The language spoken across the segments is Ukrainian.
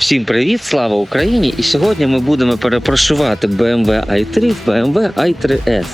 Всім привіт, слава Україні! І сьогодні ми будемо перепрошувати BMW i3 в BMW i3S.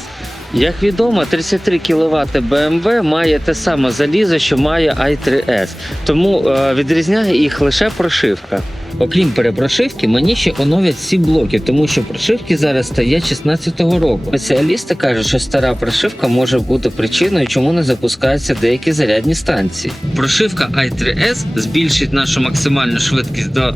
Як відомо, 33 кВт BMW має те саме залізо, що має i3S, тому е, відрізняє їх лише прошивка. Окрім перепрошивки, мені ще оновлять всі блоки, тому що прошивки зараз стоять 16-го року. Спеціалісти кажуть, що стара прошивка може бути причиною, чому не запускаються деякі зарядні станції. Прошивка i3S збільшить нашу максимальну швидкість до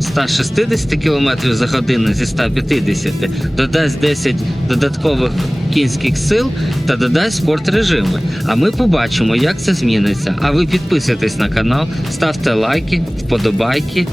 160 км за годину зі 150, додасть 10 додаткових кінських сил та додасть спорт режими. А ми побачимо, як це зміниться. А ви підписуйтесь на канал, ставте лайки, вподобайки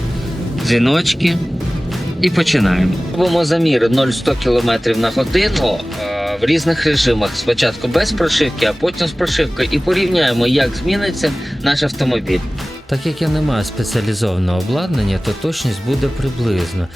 дзвіночки і починаємо. Робимо заміри 0-100 км на годину е, в різних режимах. Спочатку без прошивки, а потім з прошивкою. І порівняємо, як зміниться наш автомобіль. Так як я не маю спеціалізованого обладнання, то точність буде приблизно.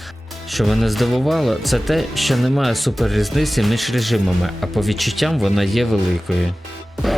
Що мене здивувало, це те, що немає суперрізниці між режимами, а по відчуттям вона є великою.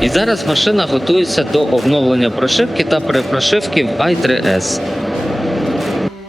І зараз машина готується до обновлення прошивки та перепрошивки в i3S.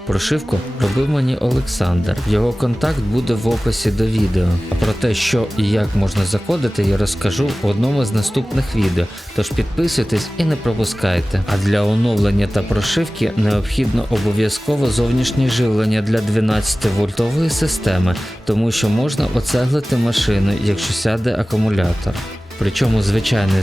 Прошивку робив мені Олександр. Його контакт буде в описі до відео. А про те, що і як можна закодити, я розкажу в одному з наступних відео. Тож підписуйтесь і не пропускайте. А для оновлення та прошивки необхідно обов'язково зовнішнє живлення для 12 вольтової системи, тому що можна оцеглити машину, якщо сяде акумулятор. Причому звичайний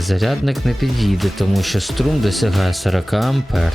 зарядник не підійде, тому що струм досягає 40 ампер.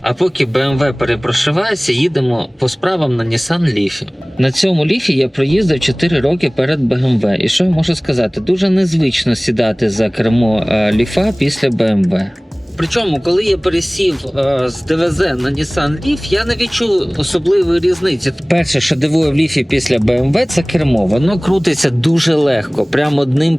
А поки BMW перепрошивається, їдемо по справам на Nissan Leaf. На цьому Leaf я проїздив 4 роки перед BMW. І що я можу сказати? Дуже незвично сідати за кермо е, Leaf після BMW. Причому, коли я пересів е, з ДВЗ на Nissan Leaf, я не відчув особливої різниці. Перше, що дивує в Leaf після BMW, це кермо. Воно крутиться дуже легко, прямо одним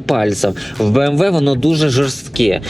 пальцем. В BMW воно дуже жорстке.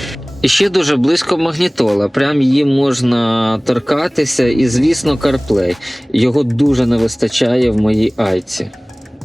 І ще дуже близько магнітола. Прям її можна торкатися, і звісно, CarPlay. Його дуже не вистачає в моїй айці.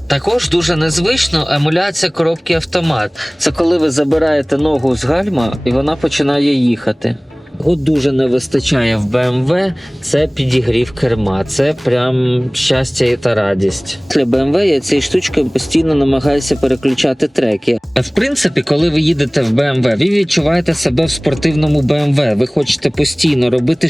Також дуже незвично емуляція коробки автомат. Це коли ви забираєте ногу з гальма і вона починає їхати. Його дуже не вистачає в BMW, це підігрів керма. Це прям щастя та радість. Для BMW я цією штучкою постійно намагаюся переключати треки. В принципі, коли ви їдете в BMW, ви відчуваєте себе в спортивному BMW. Ви хочете постійно робити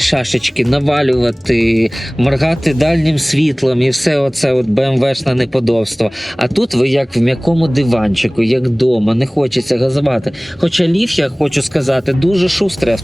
шашечки, навалювати, моргати дальнім світлом і все оце от BMW-шне неподобство. А тут ви як в м'якому диванчику, як вдома, не хочеться газувати. Хоча ліф, я хочу сказати, дуже шустрий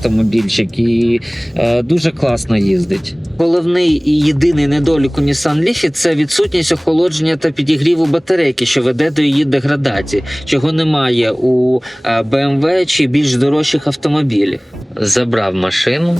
автомобільчик і е, дуже класно їздить. Головний і єдиний недолік у Nissan Leaf – це відсутність охолодження та підігріву батарейки, що веде до її деградації, чого немає у е, BMW чи більш дорожчих автомобілів. Забрав машину.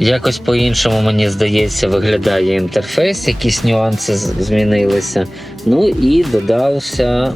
Якось по-іншому, мені здається, виглядає інтерфейс, якісь нюанси змінилися. Ну і додався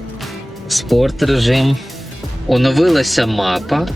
спорт режим. Оновилася мапа.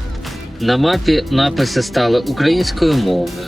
На мапі написи стали українською мовою.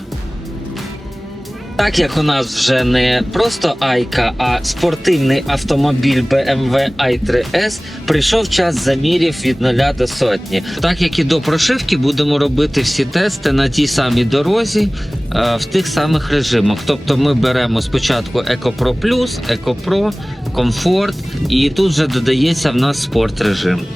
Так як у нас вже не просто Айка, а спортивний автомобіль BMW i3S, прийшов час замірів від 0 до сотні. Так як і до прошивки, будемо робити всі тести на тій самій дорозі е, в тих самих режимах. Тобто ми беремо спочатку EcoPro Plus, EcoPro, Comfort, і тут вже додається в нас спорт режим.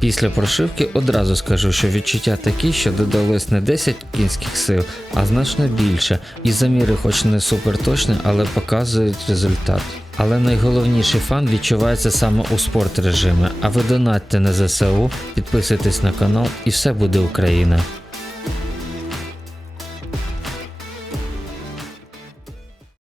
Після прошивки одразу скажу, що відчуття такі, що додалось не 10 кінських сил, а значно більше. І заміри, хоч не супер точні, але показують результат. Але найголовніший фан відчувається саме у спорт режимі. А ви донатьте на ЗСУ, підписуйтесь на канал і все буде Україна.